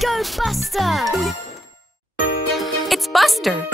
Go, Buster! It's Buster.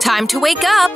Time to wake up.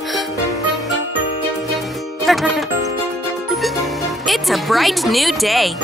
It's a bright new day.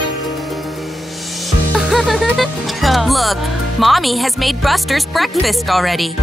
Look, Mommy has made Buster's breakfast already.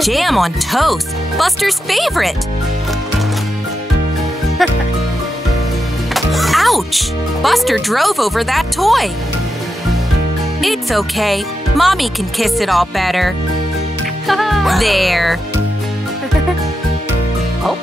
Jam on toast, Buster's favorite. Ouch! Buster drove over that toy. It's okay. Mommy can kiss it all better. There. Oh.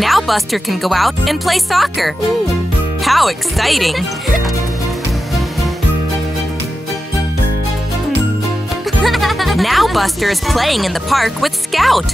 Now Buster can go out and play soccer. How exciting! now Buster is playing in the park with Scout.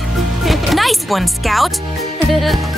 Nice one, Scout.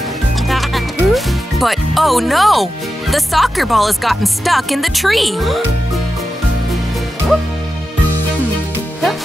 Oh no! The soccer ball has gotten stuck in the tree.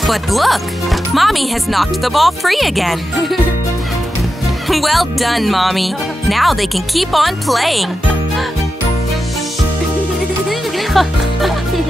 But look! Mommy has knocked the ball free again. Well done, Mommy. Now they can keep on playing.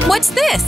What's this?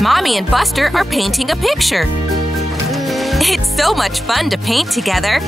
Mommy and Buster are painting a picture. It's so much fun to paint together.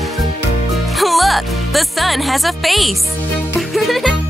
Look, the sun has a face.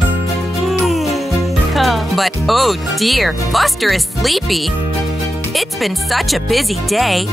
But oh dear, Buster is sleepy. It's been such a busy day.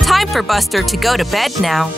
Time for Buster to go to bed now.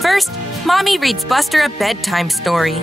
First, Mommy reads Buster a bedtime story.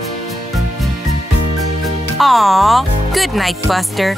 Aw, good night, Buster.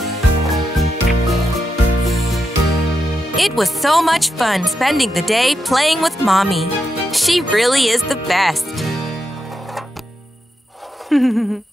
It was so much fun spending the day playing with Mommy. She really is the best. hey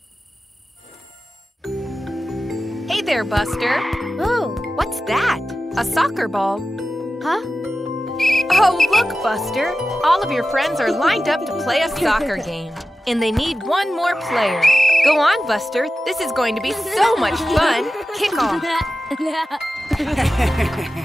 there, Buster. Oh, What's that? A soccer ball. huh? Oh, look, Buster! All of your friends are lined up to play a soccer game. And they need one more player. Go on, Buster. This is going to be so much fun. Kick off.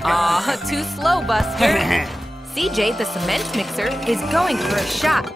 Aw, too slow, Buster. CJ, the cement mixer, is going for a shot.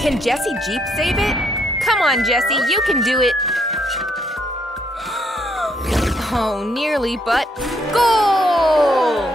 Can Jesse Jeep save it? Come on, Jesse, you can do it. Oh, nearly, but goal!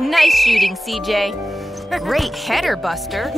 Nice shooting, CJ. Great header, Buster.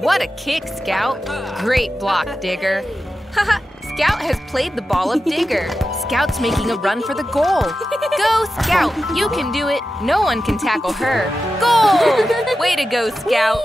What a kick, Scout. Great block, Digger. Haha, Scout has played the ball of Digger. Scout's making a run for the goal. Go, Scout. You can do it. No one can tackle her. Goal! Way to go, Scout.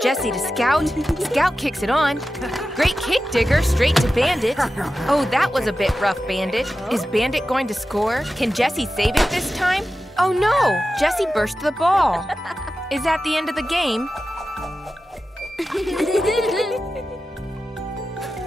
Jesse to Scout. Scout kicks it on. Great kick, Digger, straight to Bandit. Oh, that was a bit rough, Bandit. Is Bandit going to score? Can Jesse save it this time? Oh no! Jesse burst the ball. Is that the end of the game?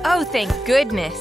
Oh, thank goodness.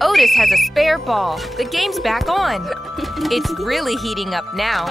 Otis has a spare ball. The game's back on. It's really heating up now.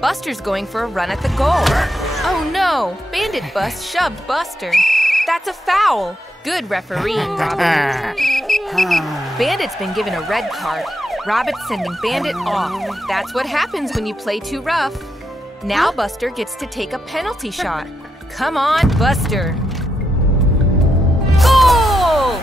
Buster's going for a run at the goal. Oh no! Bandit Bust shoved Buster. That's a foul. Good refereeing, Robin. Bandit's been given a red card. Robin's sending Bandit off. That's what happens when you play too rough. Now Buster gets to take a penalty shot. Come on, Buster. Goal!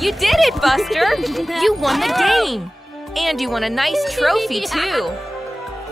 You did it, Buster! You won the game! And you won a nice trophy, too.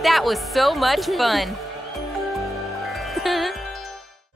That was so much fun.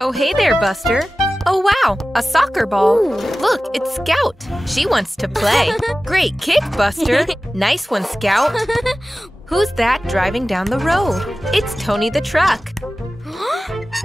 Oh, hey there, Buster. Oh, wow, a soccer ball. Look, it's Scout. She wants to play. Great kick, Buster. Nice one, Scout. Who's that driving down the road? It's Tony the truck.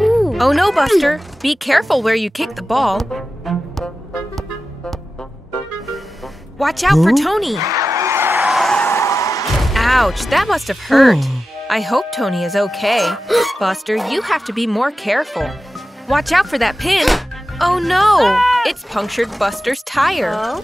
Ooh. Oh no, Buster. Be careful where you kick the ball. Watch out for Tony. Ouch, that must have hurt. Oh. I hope Tony is okay. Buster, you have to be more careful. Watch out for that pin. Oh no, it's punctured Buster's tire.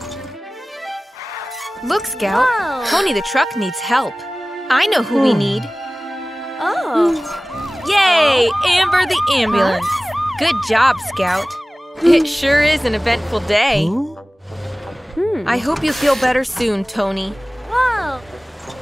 Look, Scout. Tony the truck needs help. I know who we need. Oh. Yay! Amber the ambulance. Good job, Scout. It sure is an eventful day. Hmm. I hope you feel better soon, Tony.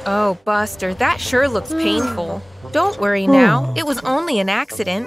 Whoa. Oh, Buster, that sure looks painful. Don't worry now. It was only an accident.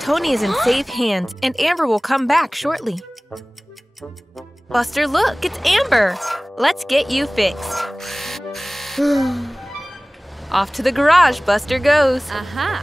Tony is in safe hands, and Amber will come back shortly. Buster, look, it's Amber. Let's get you fixed. Off to the garage, Buster goes. Uh -huh.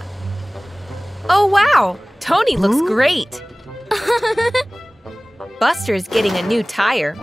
Oh, wow! Tony looks great! Buster is getting a new tire.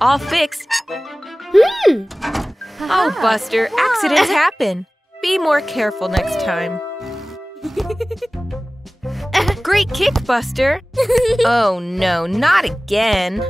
All fixed. Hmm. Oh, Buster, accidents happen. Be more careful next time. Great kick, Buster. Oh no, not again.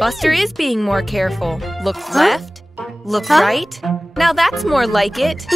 Buster is being more careful. Look left, look Huh? right. Now that's more like it.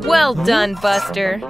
Well done, Buster.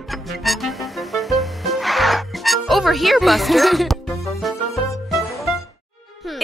Over here, Buster.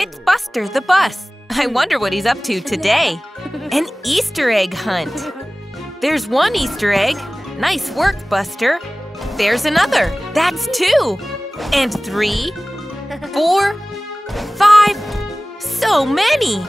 It's Buster the bus. I wonder what he's up to today. An Easter egg hunt. There's one Easter egg. Nice work, Buster. There's another. That's two. And three, four, five. So many.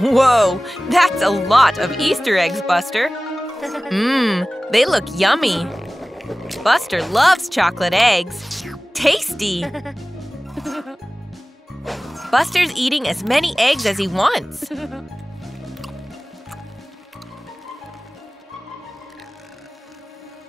Whoa, that's a lot of Easter eggs, Buster. Mmm, they look yummy. Buster loves chocolate eggs. Tasty! Buster's eating as many eggs as he wants.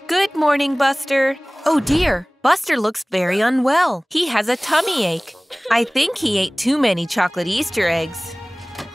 Good morning, Buster. Oh dear, Buster looks very unwell. He has a tummy ache. I think he ate too many chocolate Easter eggs.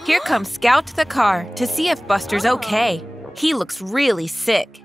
Here comes Scout the car to see if Buster's okay. He looks really sick.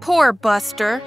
Poor Buster.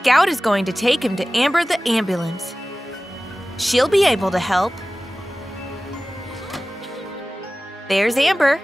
Scout is going to take him to Amber the ambulance. She'll be able to help. There's Amber.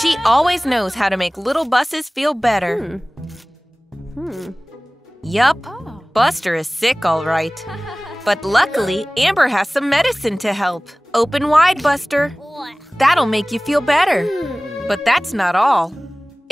She always knows how to make little buses feel better. Hmm. Hmm. Yup, oh. Buster is sick, all right. But luckily, Amber has some medicine to help. Open wide, Buster. That'll make you feel better. Hmm. But that's not all.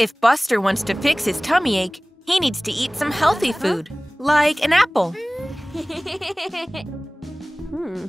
If Buster wants to fix his tummy ache, he needs to eat some healthy uh-huh. food, like an apple. Hmm.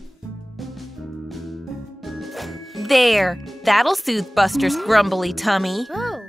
There, that'll soothe Buster's hmm? grumbly tummy. Oh.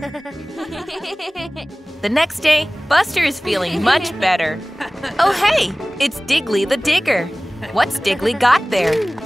The next day, Buster is feeling much better. Oh, hey, it's Diggly the Digger. What's Diggly got there? Hmm.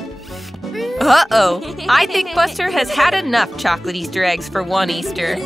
Uh oh, I think Buster has had enough chocolate Easter eggs for one Easter.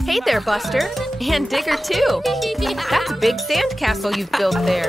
Hey there, Buster. And Digger, too. That's a big sandcastle you've built there.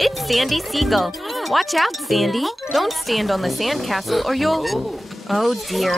It's Sandy Seagull. Watch out, Sandy. Don't stand on the sandcastle or you'll. Oh dear.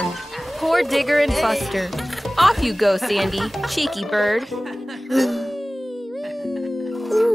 Poor Digger and Buster. Off you go, Sandy. Cheeky bird.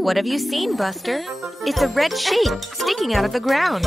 What have you seen, Buster? It's a red shape sticking out of the ground.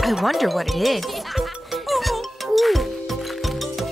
I wonder what it is.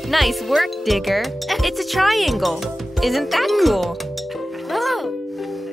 Nice work, Digger. It's a triangle. Isn't that cool?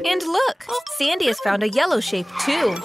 And look, Sandy has found a yellow shape too.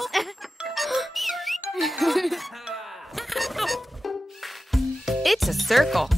It's a circle.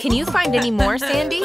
Can you find any more, Sandy?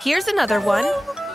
Here's another one.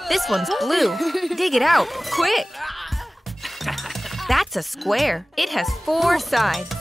This one's blue. Dig it out, quick. That's a square. It has four sides.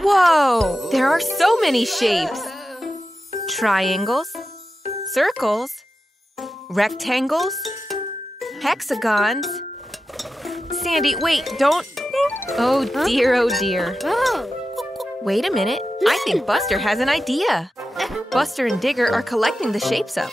Whoa! There are so many shapes. Triangles, circles, rectangles, hexagons. Sandy, wait, don't. Oh dear, oh dear. Wait a minute. I think Buster has an idea. Buster and Digger are collecting the shapes up.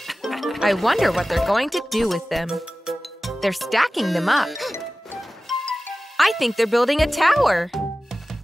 I wonder what they're going to do with them. They're stacking them up. I think they're building a tower.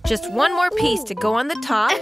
Just one more piece to go on the top.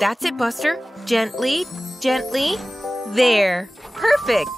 That's it, Buster. Gently, gently. There. Perfect.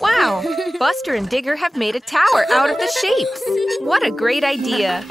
Wow, Buster and Digger have made a tower out of the shapes. What a great idea.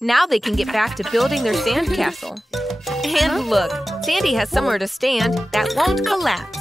Now they can get back to building their sandcastle. And uh-huh. look, Sandy has somewhere to stand that won't collapse.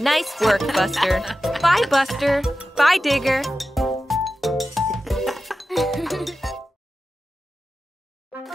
Nice work, Buster. Bye, Buster. Bye, Digger.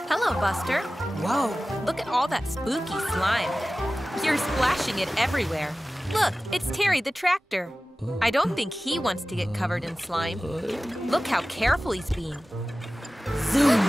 Hello, Buster. Whoa, look at all that spooky slime. You're splashing it everywhere. Look, it's Terry the tractor. I don't think he wants to get covered in slime. Look how careful he's being. Zoom.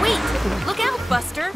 Wait, look out, Buster.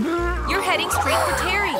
You're heading straight for Terry.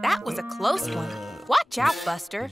That was a close one. Watch out, Buster.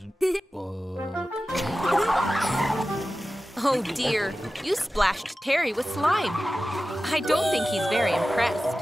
Oh dear, you splashed Terry with slime. I don't think he's very impressed.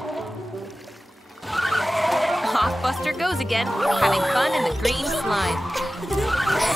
Off Buster goes again, having fun in the green slime.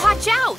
Watch out!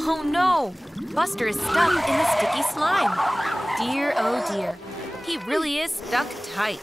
Oh no, Buster is stuck in the sticky slime. Dear, oh dear, he really is stuck tight.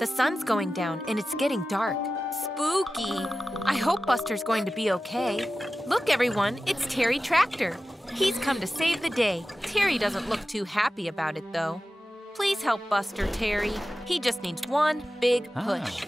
The sun's going down and it's getting dark. Spooky. I hope Buster's going to be okay. Look, everyone, it's Terry Tractor. He's come to save the day. Terry doesn't look too happy about it, though. Please help Buster, Terry. He just needs one big ah. push.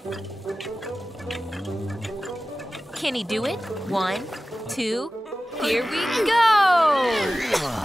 Can he do it? One, two, here we go!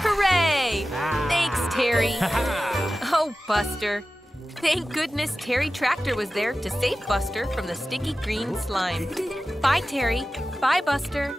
Hooray! Thanks, Terry. Oh, Buster. Thank goodness Terry Tractor was there to save Buster from the sticky green slime. Bye, Terry. Bye, Buster.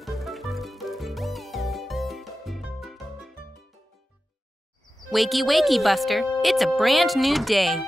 Wakey, wakey, Buster. It's a brand new day.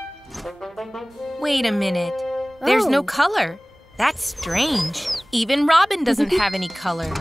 Wait a minute. There's no Oh. color. That's strange. Even Robin doesn't have any color.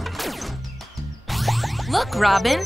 Look, Robin.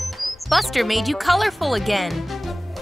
Buster made you colorful again.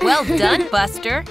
Well done, Buster.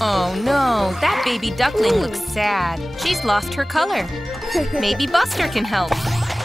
Oh no, that baby duckling looks sad. She's lost her color. Maybe Buster can help.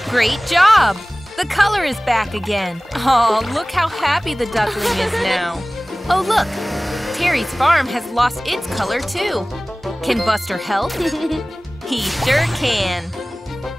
Great job! The color is back again. Oh, look how happy the duckling is now. Oh, look! Terry's farm has lost its color too. Can Buster help? He sure can.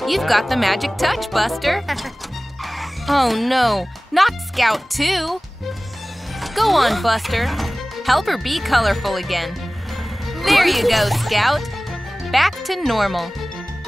You've got the magic touch, Buster. Oh no, not Scout too. Go on, Buster. Help her be colorful again. There you go, Scout. Back to normal.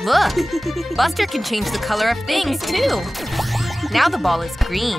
Look, Buster can change the color of things too. Now the ball is green.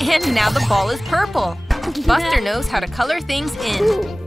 And now the ball is purple. Buster knows how to color things in.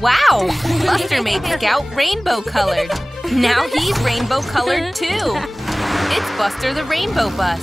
Wow! Buster made Scout rainbow colored. Now he's rainbow colored too. It's Buster the Rainbow Bus.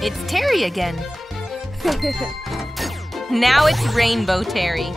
It's Terry again. Now it's Rainbow Terry.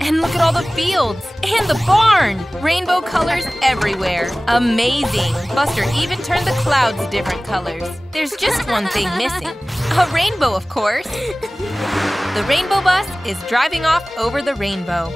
And look at all the fields and the barn! Rainbow colors everywhere. Amazing! Buster even turned the clouds different colors. There's just one thing missing. A rainbow, of course. The rainbow bus is driving off over the rainbow.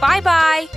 Bye-bye.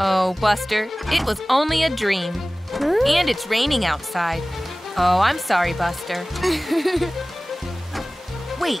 Oh, Buster, it was only a dream. And it's raining outside. Oh, I'm sorry, Buster. Wait.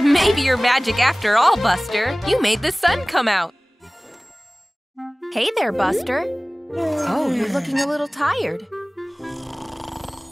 Maybe you're magic after all, Buster. You made the sun come out. Hey there, Buster. Oh, you're looking a little tired.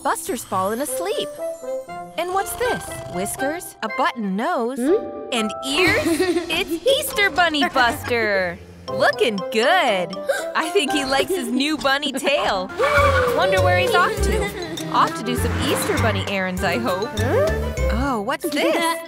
Buster's fallen asleep. And what's this? Whiskers, a button nose, hmm? and ears? it's Easter Bunny Buster! Looking good. I think he likes his new bunny tail. Wonder where he's off to. Off to do some Easter Bunny errands, I hope. Oh, what's this?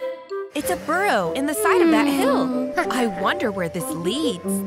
It's a burrow in the side of that hmm. hill. I wonder where this leads.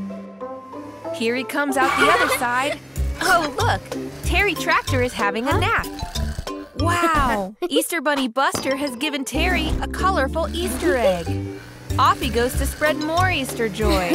Here he comes out the other side. Oh, look! Terry Tractor is having a nap. Wow! Easter Bunny Buster has given Terry a colorful Easter egg. Off he goes to spread more Easter joy.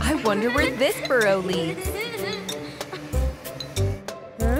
I wonder where this burrow leads.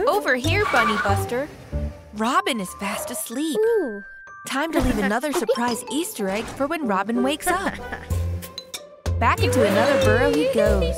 Over here, Bunny Buster. Robin is fast asleep. Ooh. Time to leave another surprise Easter egg for when Robin wakes up. Back into another burrow he goes.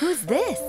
Who's this?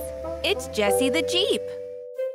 It's Jessie the Jeep.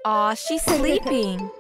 Aw, she's sleeping.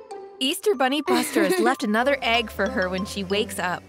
Easter Bunny Buster has left another egg for her when she wakes up.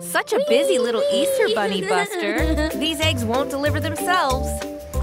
Such a busy little Easter Bunny Buster. These eggs won't deliver themselves.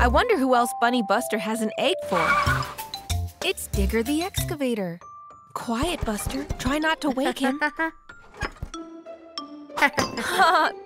I wonder who else Bunny Buster has an egg for. It's Digger the Excavator. Quiet, Buster. Try not to wake him.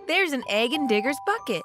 There's an egg in Digger's bucket.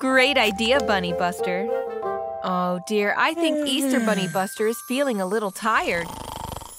Great idea, Bunny Buster. Oh dear, I think Easter Bunny Buster is feeling a little tired.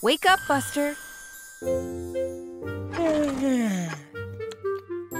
Wake up, Buster.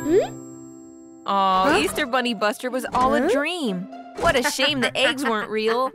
Hmm? Aw, Easter Bunny Buster was all a dream. What a shame the eggs weren't real.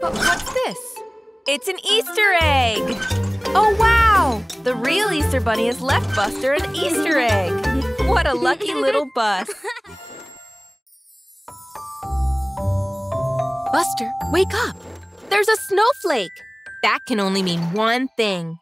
But what's this? It's an Easter egg! Oh wow! The real Easter Bunny has left Buster an Easter egg. What a lucky little bus. Buster, wake up! There's a snowflake! That can only mean one thing.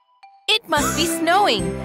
It must be snowing.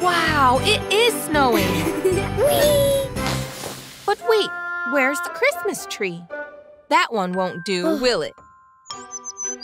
Wow, it is snowing. But wait, where's the Christmas tree? That one won't do, will it?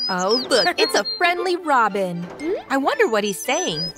Oh, look, it's a friendly robin. I wonder what he's saying.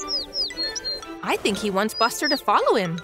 I think he wants Buster to follow him.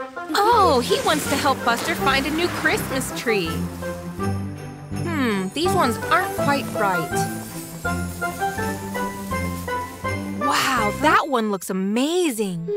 Oh, he wants to help Buster find a new Christmas tree. Hmm, these ones aren't quite right. Wow, that one looks amazing.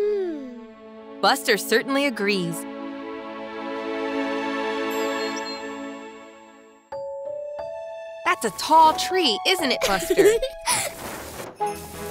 Buster certainly agrees. That's a tall tree, isn't it, Buster?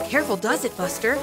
Careful does it, Buster.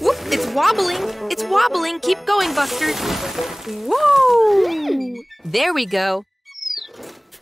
Whoop, it's wobbling. It's wobbling. Keep going, Buster. Whoa! There we go.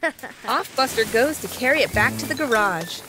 Off Buster goes to carry it back to the garage.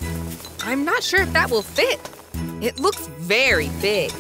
I'm not sure if that will fit. It looks very big.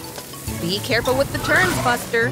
Be careful with the turns, Buster.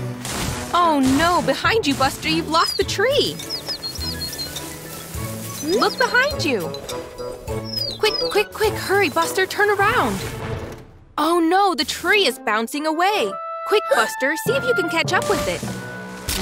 Oh no, behind you, Buster, you've lost the tree. Look behind you. Quick, quick, quick, hurry, Buster, turn around. Oh no, the tree is bouncing away. Quick, Buster, see if you can catch up with it.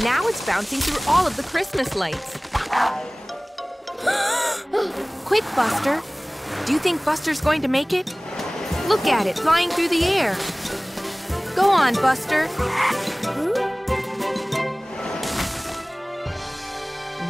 Now it's bouncing through all of the Christmas lights. Quick, Buster. Do you think Buster's going to make it? Look at it, flying through the air. Go on, Buster.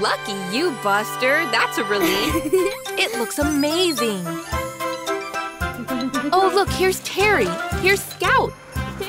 Lucky you, Buster. That's a relief. it looks amazing. Oh, look, here's Terry. Here's Scout.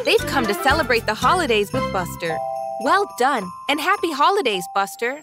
They've come to celebrate the holidays with Buster. Well done, and happy holidays, Buster.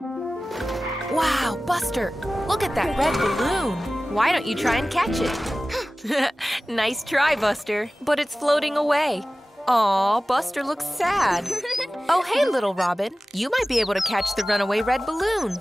Wow, Buster, look at that red balloon. Why don't you try and catch it? nice try, Buster, but it's floating away. Aw, Buster looks sad. Oh, hey, little Robin. You might be able to catch the runaway red balloon.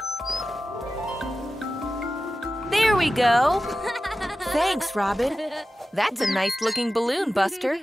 There we go. Thanks, Robin. That's a nice looking balloon, Buster.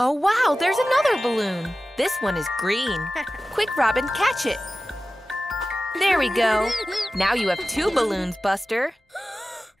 Oh, wow, there's another balloon. This one is green. Quick, Robin, catch it. There we go. Now you have two balloons, Buster.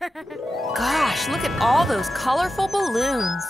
Gosh, look at all those colorful balloons.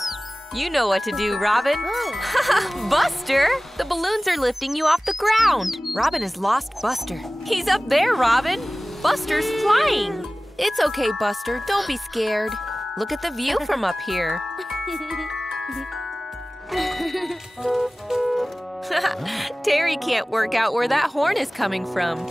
You know what to do, Robin. Oh. Buster! The balloons are lifting you off the ground. Robin has lost Buster. He's up there, Robin. Buster's flying. It's okay, Buster. Don't be scared. Look at the view from up here. Terry can't work out where that horn is coming from.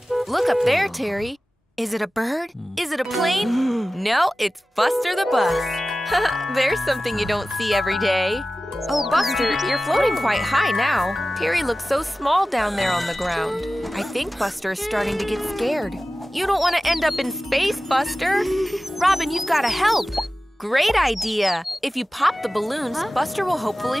Look up there, Terry. Is it a bird? Hmm. Is it a plane? No, it's Buster the Bus. There's something you don't see every day. Oh, Buster, you're floating quite high now. Terry looks so small down there on the ground. I think Buster is starting to get scared. You don't want to end up in space, Buster. Robin, you've got to help. Great idea! If you pop the balloons, Buster will hopefully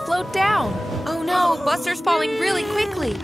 float down. Oh no, oh. Buster's falling really quickly.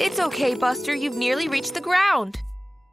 It's okay, Buster. You've nearly reached the ground.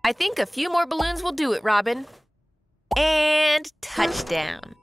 I think a few more balloons will do it, Robin. And touchdown.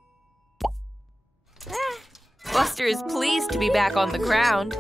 Buster is pleased to be back on the ground.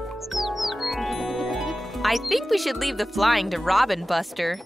I think we should leave the flying to Robin, Buster.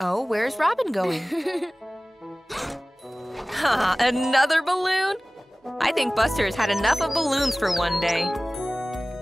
Oh, where's Robin going? Ha, another balloon? I think Buster has had enough of balloons for one day.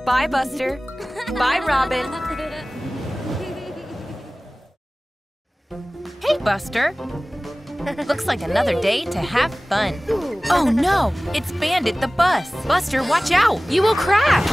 Bye, Buster. Bye, Robin. Hey, Buster. Looks like another day to have fun. Oh no, it's Bandit the bus. Buster, watch out, you will crash.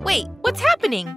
Wait, what's happening?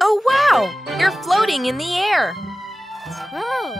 Oh wow, you're floating in the air. Oh.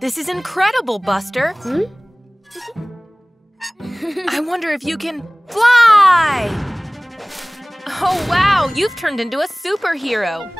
This is incredible, Buster. Hmm? I wonder if you can fly! Oh wow, you've turned into a superhero.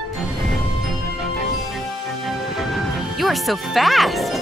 You are so fast.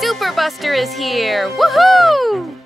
Super Buster is here! Woohoo!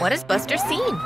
What has Buster seen?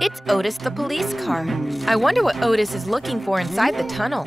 It's Otis the police car. I wonder what Otis is looking for inside the tunnel.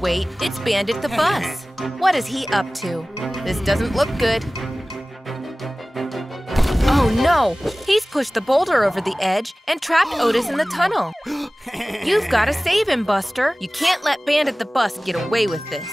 Wait, it's Bandit the bus. What is he up to? This doesn't look good. Oh no! He's pushed the boulder over the edge and trapped Otis in the tunnel. You've got to save him, Buster. You can't let Bandit the bus get away with this.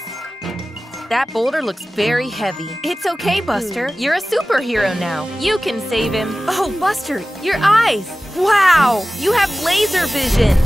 That boulder looks very heavy. It's okay, Buster. Hmm. You're a superhero now. You can save him. Oh, Buster, your eyes! Wow! You have laser vision!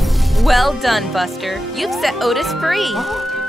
Well done, Buster. You've set Otis free.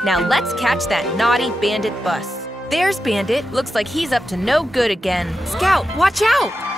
Now let's catch that naughty Bandit bus. There's Bandit. Looks like he's up to no good again. Scout, watch out!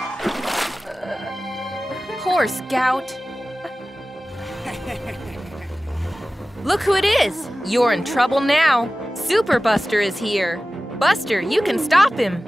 Poor Scout. Look who it is! You're in trouble now. Super Buster is here. Buster, you can stop him.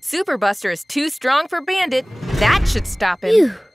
Super Buster is too strong for Bandit. That should stop him. Phew.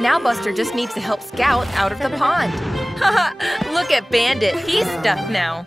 Now Buster just needs to help Scout out of the pond. Look at Bandit. He's stuck now.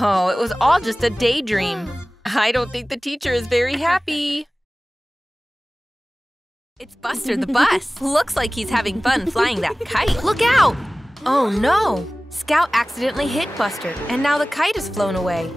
Oh, it was all just a daydream. I don't think the teacher is very happy. It's Buster the bus. Looks like he's having fun flying that kite. Look out! Oh no! Scout accidentally hit Buster, and now the kite has flown away.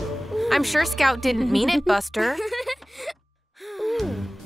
I'm sure Scout didn't mean it, Buster.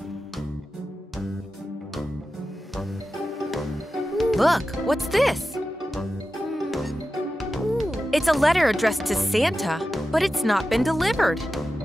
Look, what's this? Hmm. It's a letter addressed to Santa, but it's not been delivered.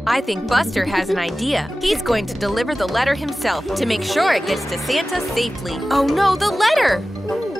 I think Buster has an idea. He's going to deliver the letter himself to make sure it gets to Santa safely. Oh no, the letter!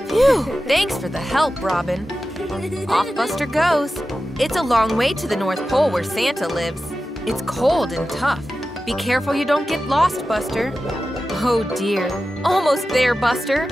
Phew! Thanks for the help, Robin. Off Buster goes. It's a long way to the North Pole where Santa lives. It's cold and tough. Be careful you don't get lost, Buster. Oh dear. Almost there, Buster.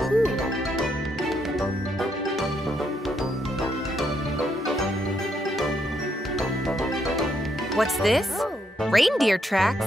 What's oh. this? Oh. Reindeer tracks?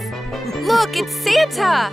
Look, it's Santa!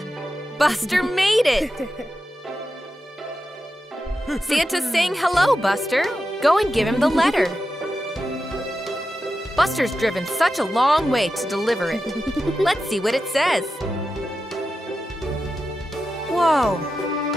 Buster made it! Santa's saying hello, Buster. Go and give him the letter. Buster's driven such a long way to deliver it. Let's see what it says. Whoa!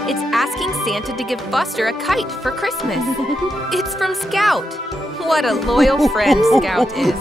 It's asking Santa to give Buster a kite for Christmas. It's from Scout. What a loyal friend Scout is.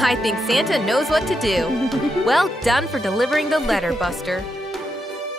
I think Santa knows what to do. Well done for delivering the letter, Buster.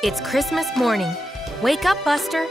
It's Christmas morning. Wake up, Buster.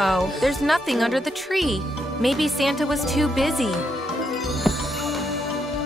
Oh, there's nothing under the tree. Maybe Santa was too busy.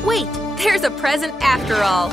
Wait, there's a present after all.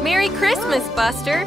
Merry Christmas, Buster.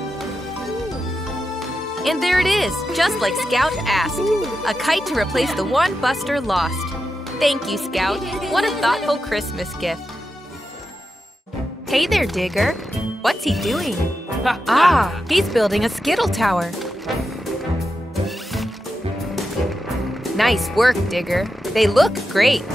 And there it is, just like Scout asked. A kite to replace the one Buster lost. Thank you, Scout. What a thoughtful Christmas gift. Hey there, Digger. What's he doing? Ah, he's building a Skittle Tower. Nice work, Digger. They look great.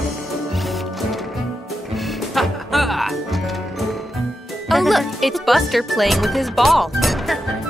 Oh, look, it's Buster playing with his ball.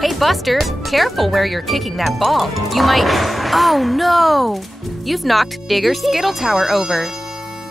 Hey, Buster, careful where you're kicking that ball. You might. Oh, no! You've knocked Digger's Skittle Tower over.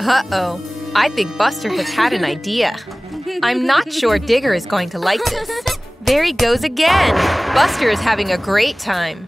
Uh oh. I think Buster has had an idea. I'm not sure Digger is going to like this. There he goes again! Buster is having a great time.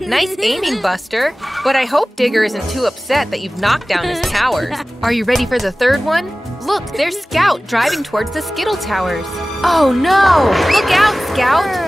Nice aiming, Buster. But I hope Digger isn't too upset that you've knocked down his towers. Are you ready for the third one? Look, there's Scout driving towards the Skittle Towers. Oh no! Look out, Scout!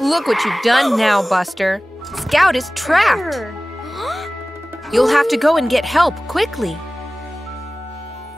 Look what you've done now, Buster. Scout is trapped. You'll have to go and get help quickly.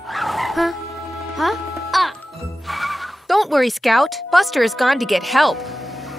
Huh? Huh? Ah. Don't worry, Scout. Buster has gone to get help.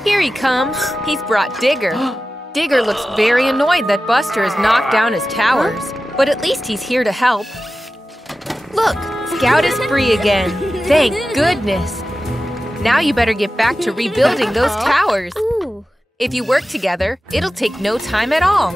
Here he comes. He's brought Digger. Digger looks very annoyed that Buster has knocked down his towers, huh? but at least he's here to help. Look, Scout is free again. Thank goodness. Now you better get back to rebuilding those uh-huh. towers. Ooh. If you work together, it'll take no time at all.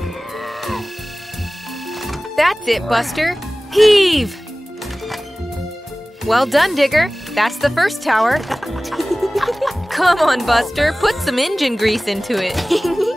That's it, Buster. Heave! Well done, Digger. That's the first tower. Come on, Buster. Put some engine grease into it.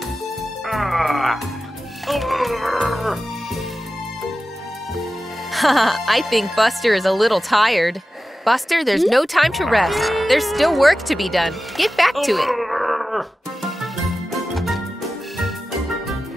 I think Buster is a little tired. Buster, there's no time to rest. There's still work to be done. Get back to it.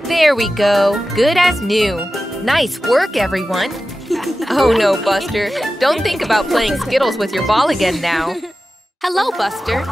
There we go. Good as new. Nice work, everyone. Oh no, Buster. Don't think about playing Skittles with your ball again now. Hello, Buster.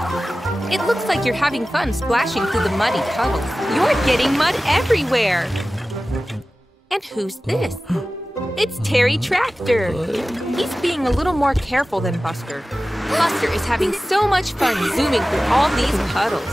It looks like you're having fun splashing through the muddy puddles. You're getting mud everywhere. And who's this? It's Terry Tractor. He's being a little more careful than Buster. Buster is having so much fun zooming through all these puddles.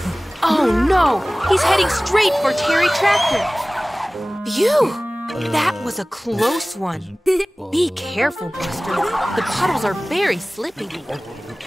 Oh no! He's heading straight for Terry Tractor. Phew! That was a close one. Uh, Be careful, Buster. The puddles are very slippy.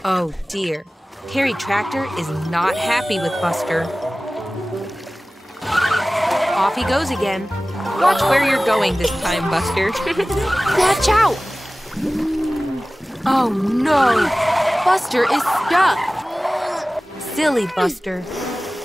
Oh dear. Terry Tractor is not happy with Buster. Off he goes again. Watch where you're going this time, Buster. Watch out! Oh no! Buster is stuck! Silly Buster.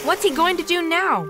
What's he going to do now?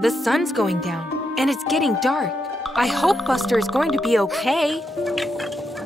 The sun's going down, and it's getting dark. I hope Buster is going to be okay.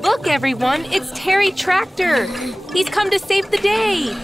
Look, everyone, it's Terry Tractor. He's come to save the day.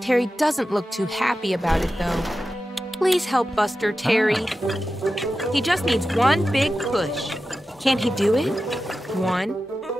Terry doesn't look too happy about it, though. Please help Buster, Terry. He just needs one big push. Can he do it? One,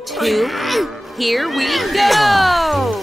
two, here we go!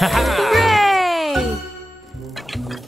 Hooray!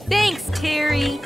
Thanks, Terry.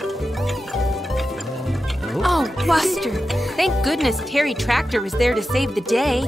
Oh, Buster! Thank goodness Terry Tractor was there to save the day.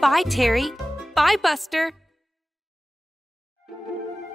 Bye, Terry. Bye, Buster.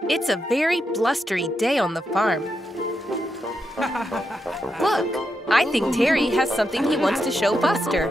It's a very blustery day on the farm. Look, I think Terry has something he wants to show Buster.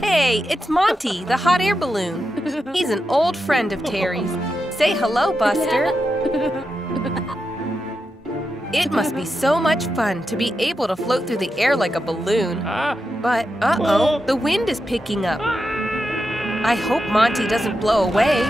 Hey, it's Monty, the hot air balloon. He's an old friend of Terry's. Say hello, Buster. It must be so much fun to be able to float through the air like a balloon. But, uh-oh, the wind is picking up. I hope Monty doesn't blow away.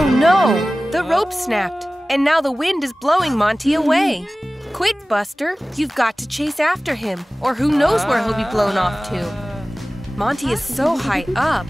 Oh no! The rope snapped, and now the wind is blowing Monty away. Quick, Buster, you've got to chase after him, or who knows where he'll be blown off to. Monty is so high up.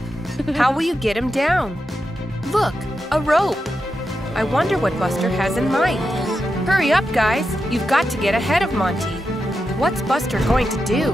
How will you get him down? Look, a rope. I wonder what Buster has in mind. Hurry up, guys. You've got to get ahead of Monty. What's Buster going to do?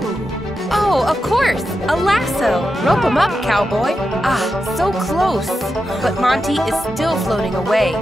Oh, of course! A lasso! Rope him up, cowboy! Ah, so close! But Monty is still floating away.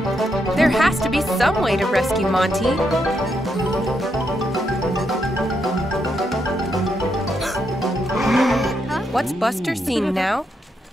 There has to be some way to rescue Monty. What's Buster seen now?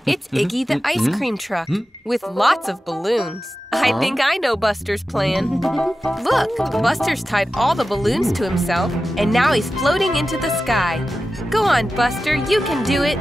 It's Iggy the mm-hmm. ice cream truck mm-hmm. with lots of balloons. I think I know Buster's plan. Look, Buster's tied all the balloons to himself, and now he's floating into the sky. Go on, Buster, you can do it.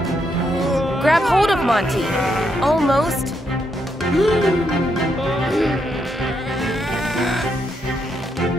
Grab hold of Monty. Almost.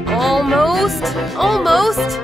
Almost. Almost.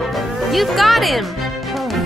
You've got him.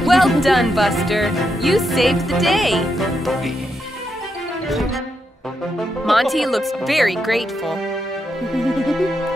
Well done, Buster. You saved the day. Monty looks very grateful.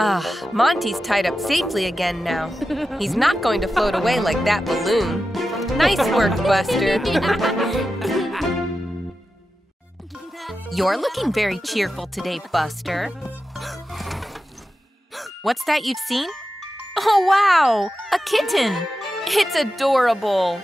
Ah, Monty's tied up safely again now. He's not going to float away like that balloon. Nice work, Buster. You're looking very cheerful today, Buster. What's that you've seen? Oh, wow! A kitten! It's adorable!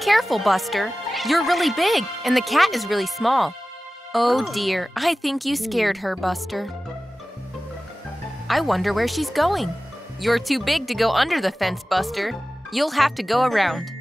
Careful, Buster. You're really big, and the cat is really small. Oh dear, I think you scared her, Buster. I wonder where she's going. You're too big to go under the fence, Buster. You'll have to go around.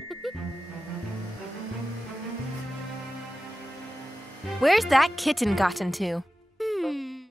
Where's that kitten gotten to? Hmm.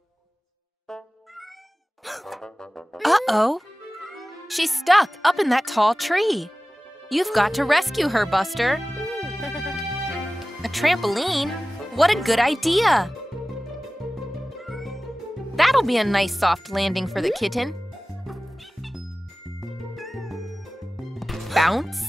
Uh-oh. She's stuck up in that tall tree. You've got to rescue her, Buster. A trampoline? What a good idea! That'll be a nice soft landing for the kitten. Bounce?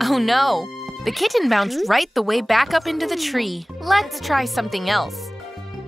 Oh no! The kitten bounced hmm? right the way back up into the tree. Let's try something else.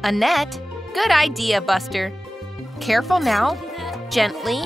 A net? Good idea, Buster. Careful now. Gently.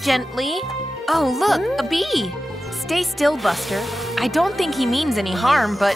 Gently. Oh, look, a bee. Stay still, Buster. I don't think he means any harm, but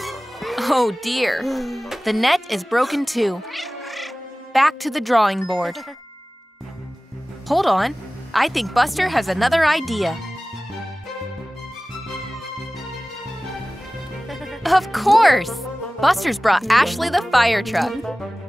oh dear. The net is broken too. Back to the drawing board. Hold on. I think Buster has another idea. Of course! Buster's brought Ashley the fire truck.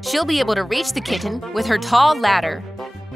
She'll be able to reach the kitten with her tall ladder.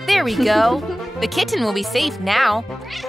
There we go. The kitten will be safe now.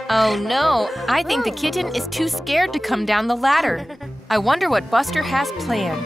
Oh no, I think the kitten is too scared to come down the ladder. I wonder what Buster has planned.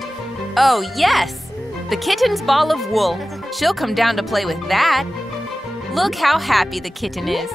Oh yes! The kitten's ball of wool. She'll come down to play with that. Look how happy the kitten is.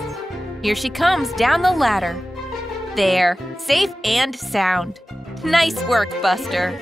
Here she comes down the ladder. There, safe and sound. Nice work, Buster.